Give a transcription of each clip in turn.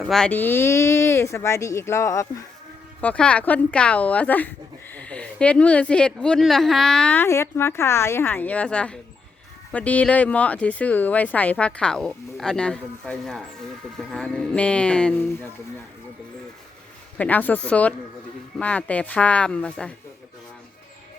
สบายดีสบายดีอีกรอบพอข้าคนเก่าอะซะเฮ็ดมือสิเฮ็ดบุญละฮะเฮ็ดมาขายให้ว่าซะพอดีเลยเหมาะที่ซื้อไว้ใส่ผ้าขาวอันน่ะเป็นไปหยานี่เป็นไปหานี่แม่นอย่าเป็นหยาอย่าเป็นเลือดเพิ่นเอาสดๆ มาแต่พามว่าซะ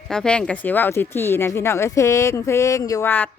ถ้าแพงก็สิเว่าทีทีๆนะพี่น้องเอ้ยเพลงเพลงอยู่วัด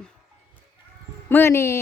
มื้อนี้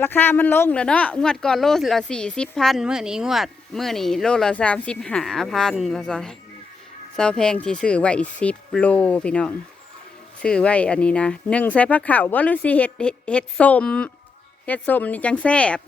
ราคามันลงแล้วเนาะงวดก่อนโลละสี่สิบพันมื้อนี้งวดมื้อนี้โลละสามสิบห้าพันว่าซะเศร้าแพงที่ซื้อไว้สิบโลพี่น้องซื้อไว้อันนี้นะหนึ่งใส่ผักขาวบ่หรือสิเห็ดเฮ็ดเห็ดสมเห็ดสมนี่จังแซ่บ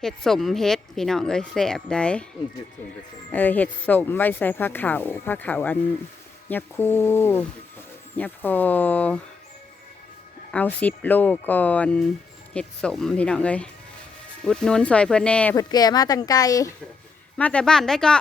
เห็ดสมเห็ดพี่น้องเอ้ยแซ่บได้อืมเห็ดส่งไปส่งเออเห็ดสมไว้ใส่ผ้าขาวผ้าขาวอันยาคูยาพอ เอาสิบโลก่อน เห็ดสมพี่น้องเลยอุดหนุนซอยเพื่อนแน่เพื่อนแก่มาตั้งไกลมาแต่บ้านได้ก็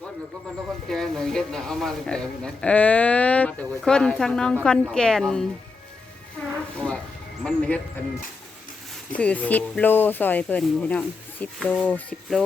คนก็มันต้องคนแก่หน่อยเฮ็ดนะเอามาเลยแต่นะเออคนทางน้องคอนแก่นเพราะว่ามันเฮ็ดอันคือสิบโลซอยเพื่อนพี่น้องสิบโลสิบโล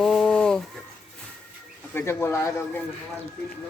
เกิดจากโบราณเราเรียนประมาณสิบโล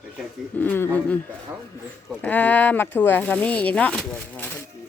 ไปแค่สิอืมอืมอืมเอาเดี๋ยวกดไปอ่าหมักถั่วก็มีอีกเนาะ ตัวมาทั้งที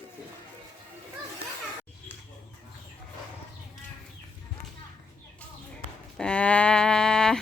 ปลา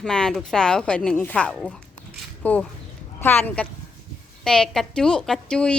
มาลูกสาวข่อยหนึ่งเขาผู้ทานกระแตกกระจุกระจุย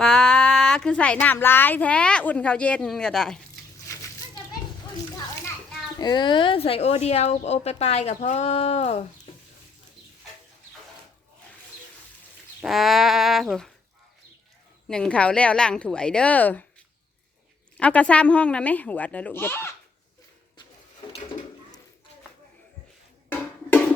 ปลาคือใส่น้ำลายแท้ อุ่นข้าวเย็นก็ได้เออ ใส่โอเดียว โอไปปลายกับพ่อปลาหนึ่งเขาแล้วล่างถวยเด้อเอากระซ้ำห้องนะไหมหัวนะลูก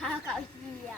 อย่าข้าวเก่าเหีย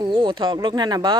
โอ้โหถอกลูกนั่นน่ะบ่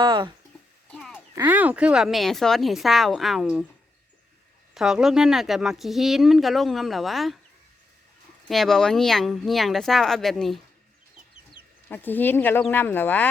ใช่อ้าวคือว่าแม่ซ้อนให้เศร้าเอาถอกลูกนั่นน่ะกับมักขี้หินมันก็ลงน้ำแหละวะแม่บอกว่าเงียงเงียงแต่เศร้าเอาแบบนี้มักขี้หินก็ลงน้ำแหละวะ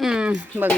อืมเบิ่ง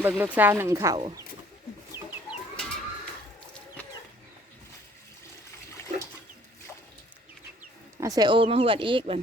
เบิ่งลูกสาวหนึ่งเขาเอาเซโอมาหวดอีกบัน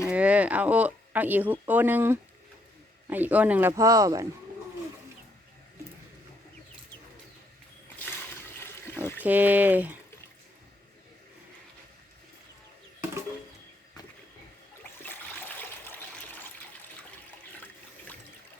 เออ เอาโอ เอาอีกโอหนึ่งเอาอีกโอหนึ่งละพ่อบันโอเค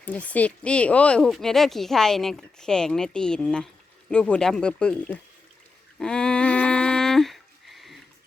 อย่า สิกดิโอ้ยหุกเนี่ยเด้อขี่ไข่เนี่ยแข็งในตีนนะดูผู้ดำเปื้อปื้ออ่า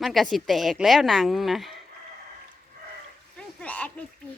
มันก็สิแตกแล้วหนังนะมันแปลกดิสิ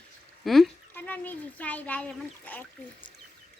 หืมถ้ามันไม่ดีใจได้เลยมันแปลกดิ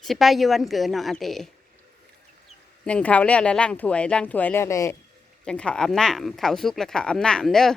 สิไปอยู่วันเกิดน้องอาเตหนึ่งเขาวแล้วแล้วล่างถวยล่างถวยแล้วเลยจังเขาวอาบน้ำเขาวสุกแล้วเขาวอาบน้ำเด้อ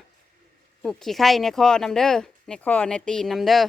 ผูกขี้ไข่ในคอนำเด้อในคอในตีนนำเด้อ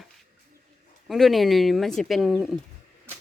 มองดูนี่นี่นี่มันสิเป็น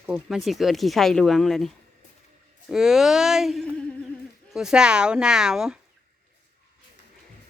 โอ้มันสิเกิดขี้ไข่หลวงเลยนี่เอ้ยผู้สาวหนาว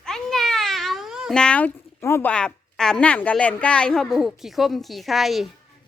อันหนาวหนาวเขาบอาบอาบน้ำกับแลนกายเขาบุกขี่คมขี่ไข่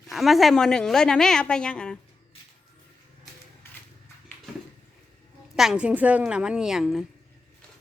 เอามาใส่หมอหนึ่งเลยนะแม่เอาไปยังอะนะตั้งเชิงเซิงๆนะมันเงียงนะ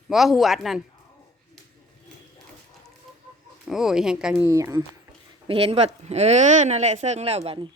บอกว่าหัวดนั่นโอ้ยแหงกะเงียง ไม่เห็นบดเออ นั่นแหละเซิงแล้วบัดนี้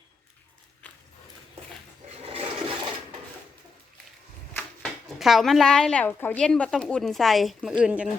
เขามันร้ายแล้ว เขาเย็นบ่ต้องอุ่นใส่มืออื่นจัง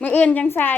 มืออื่นจังใส่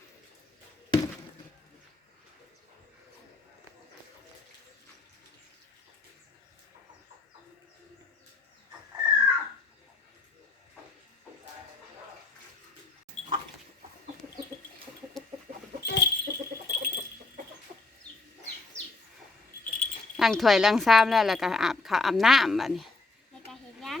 ล้างถ้วยล้างซ้ำแล้วแล้วก็อาบข้าวอาบน้ำบัดนี้แล้วก็เห็นยัง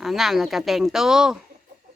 อาบน้ำแล้วก็แต่งตัว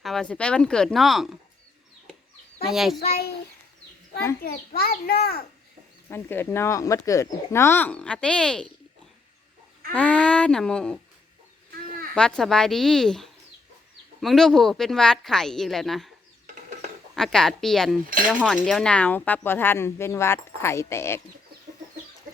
หาว่าสิไปวันเกิดน้องแม่ใหญ่ว่าสิไปว่าเกิดว่านนอกวันเกิดน้องวันเกิดน้องอาเต้ป้าหนาโมวัดสบายดีมึงดูผู้เป็นวัดไข่อีกแล้วนะอากาศเปลี่ยนเดี๋ยวห่อนเดี๋ยวหนาวปรับบ่ทันเป็นวัดไข่แตก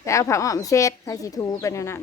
แล้วผักอ้อมเซตให้สิทูเป็นอย่างนั้น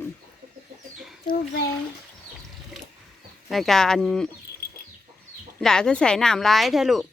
ดูเบงรายการด่าคือใส่น้ำร้ายแท้ลูก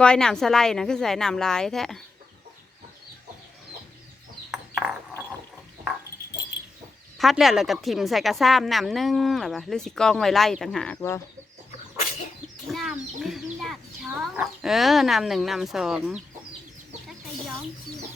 ก้อยน้ำสไลด์นะคือใส่น้ำร้ายแท้พัดแล้วแล้วก็ทิมใส่กระซ้ำน้ำนึ่งหรอปะหรือสิกองไว้ไล่ต่างหากบ่น้ำไม่ได้น้ำช้องเออน้ำหนึ่งน้ำสองแล้วก็ย้อมเชือก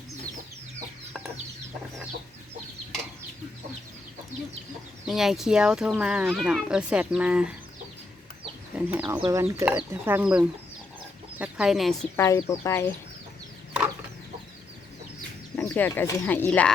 แม่ยายเคี้ยวโทรมาพี่น้องเออเสร็จมาเพิ่นให้ออกไปวันเกิดถ้าฟังเบิ่งจักไพ่แหน่สิไปบ่ไปนั่นคือก็สิให้อีหลา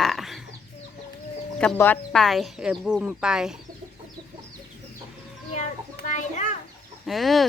กับบอสไปเออบูมไปเดี๋ยวไปแล้วเออ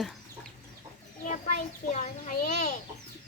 เดี๋ยวไปเที่ยวทะเล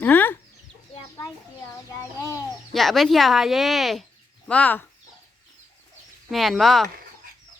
ฮะเดี๋ยวไปเที่ยวทะเลอยากไปเที่ยวหาเย่ บ่แม่นบ่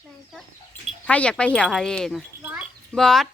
มันก็ถ้าอยากไปเที่ยวหาเย่นะวัดบอส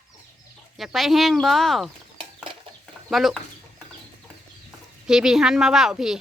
อยากไปแห้งบ่บ่ลุพี่พี่หันมาเว้าพี่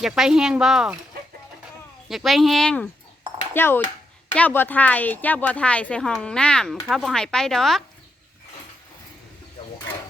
อยากไปแห้งบ่อยากไปแห้ง เจ้าเจ้าบ่ถ่ายเจ้าบ่ถ่ายใส่ห้องน้ำเขาบ่ให้ไปดอก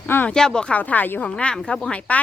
เออเจ้าบ่เขาถ่ายอยู่ห้องน้ำเขาบ่ให้ไป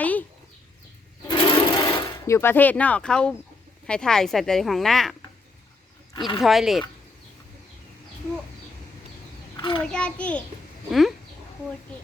อยู่ประเทศนอกเขา ให้ถ่ายใส่แต่ห้องน้ำอินทอยเลตปูจะจิอืมปูจิ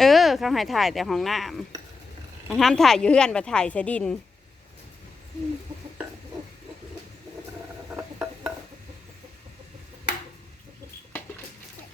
เออ เขาให้ถ่ายแต่ห้องน้ำห้ามถ่ายอยู่เฮือนมาถ่ายใส่ดิน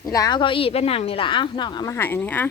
นี่ละเอาเขาอีไปนั่งนี่ละเอาน้องเอามาใหายอันนี้อะ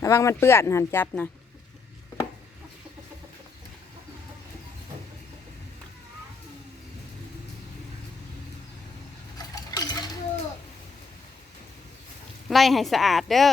ระวังมันเปื้อนหันจับนะ ไล่ให้สะอาดเด้อ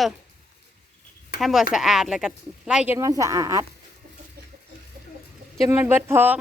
ถ้าบ่สะอาดแล้วก็ไล่จนมันสะอาด จนมันเบิดพอง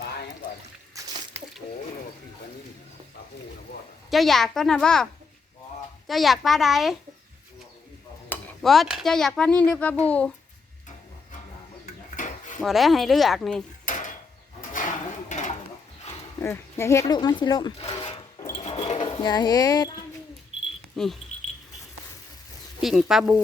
ปลาอย่างก่อนโอ้ยโลปีปลานิ่มปลาปูนะบอสเจ้าอยากก็นะบ่เจ้าอยากปลาใดบอสเจ้าอยากปลานิ่หรือปลาบูบอกแล้วให้เลือกนี่ เอออย่าเฮ็ดลูกมันสิลม อย่าเฮ็ด นี่ปิ่งปลาบู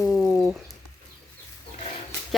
จ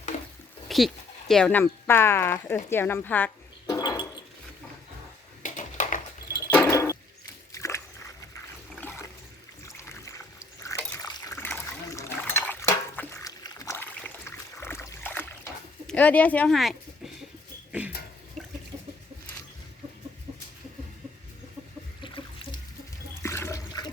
ำผิกแจวน้ำปลาเออแจวน้ำพักเออเดี๋ยวเสียวหาย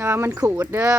ระวังมันขูดเด้อ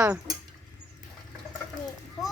นี่ปู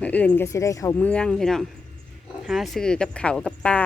มื่ อื่นก็สิได้เขาเมืองพี่น้องหาซื้อกับเขากับปลา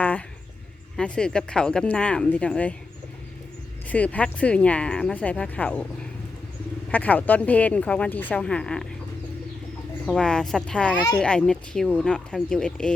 หาซื้อกับเขากับน้ำพี่น้องเอ้ยซื้อพักซื้อหยามาใส่ผ้าเขาผ้าเขาต้นเพนของวันที่เช้าหา เพราะว่าศรัทธาก็คือไอเมทิวเนาะทาง USA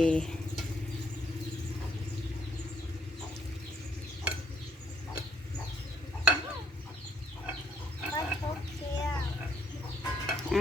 มันพกเที่ย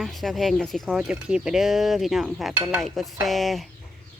ว อะสาแพงกับสิขอจบคลิปไปเด้อพี่น้องค่ะกดไลค์กดแชร์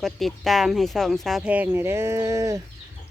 กดติดตามให้ส่องสาวแพงหน่อยเด้อ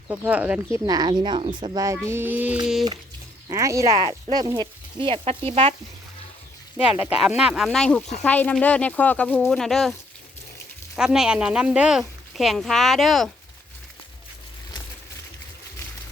พบกันคลิปหนาพี่น้องสบายดีอะอีหล่าเริ่มเห็ดเวียกปฏิบัติเดี๋ยวแล้วก็อาบน้ำอาบในหุบขี้ไข่น้ำเด้อในคอกระพูนะเด้อกับในอันน่ะน้ำเด้อแข่งขาเด้อ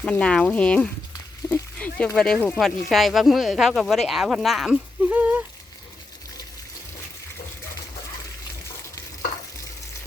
มันหนาวแหงจะไ่ได้หุบหอดขี้ไข่บางมือเขากับไ่ได้อาบน้ำ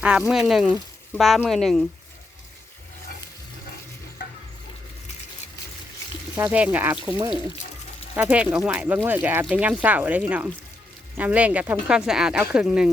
อาบมือหนึ่งบามือหนึ่งถ้าแพงก็อาบคู่มือถ้าแพงก็ห่วยบางมือก็อาบแต่ย่ำเศร้าเลยพี่น้องย่ำแรงก็ทำความสะอาดเอาครึ่งหนึ่ง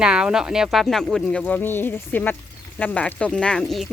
หนาวเนาะเนี่ยปั๊บน้ำอุ่นกับบ่มีสิมาลำบากต้มน้ำอีก